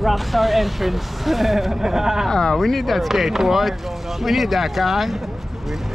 Rockstar entrance. Oh, we need that skateboard. We need that guy.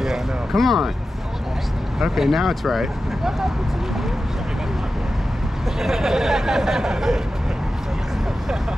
Yeah, I know. Come on. Okay, now it's right.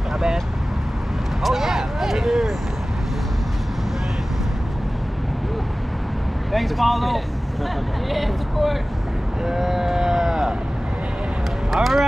Not bad. Oh yeah. Thanks, Paulo. Yeah, support. Yeah. All right.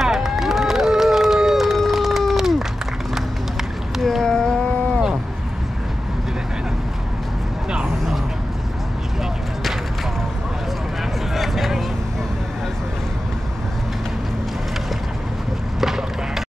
Yeah.